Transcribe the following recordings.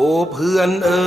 โอ้เพื่อนเอ๋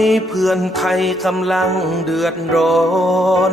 ยเพื่อนไทยกำลังเดือดร้อน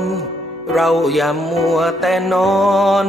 เราอย่ามัวแต่นอน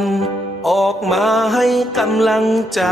ออกมาให้กำลังใจ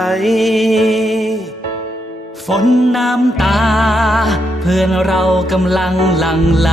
ฝนน้ำตา เพื่อนเรากำลังหลั่งไหล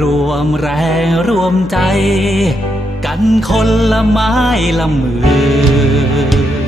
รวมแรงรวมใจ กันคนละไม้ละมือ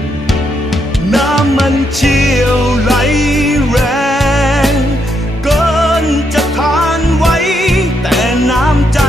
น้ำมันเชี่ยวไหลแรง เกินจะทานไว้ แต่น้ำใจ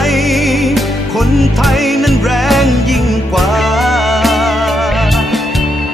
คนไทยนั้นแรงยิ่งกว่า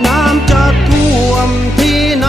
น้ำจะท่วมที่ไหน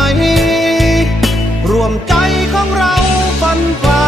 รวมใจของเราฟันฝ่า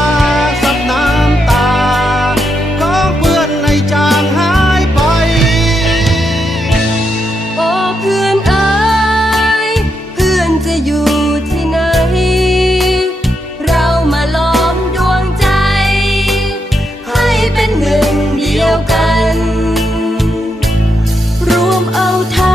เอาไทย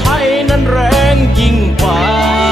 ไทยนั้นแรงยิ่งกว่า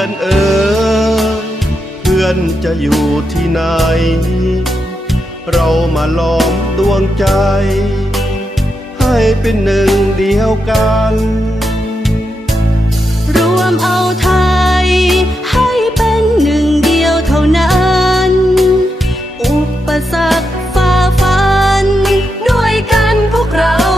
อ้เพื่อนเออเพื่อนจะอยู่ที่ไหน เรามาล้อมดวงใจ ให้เป็นหนึ่งเดียวกัน รวมเอาทั้ง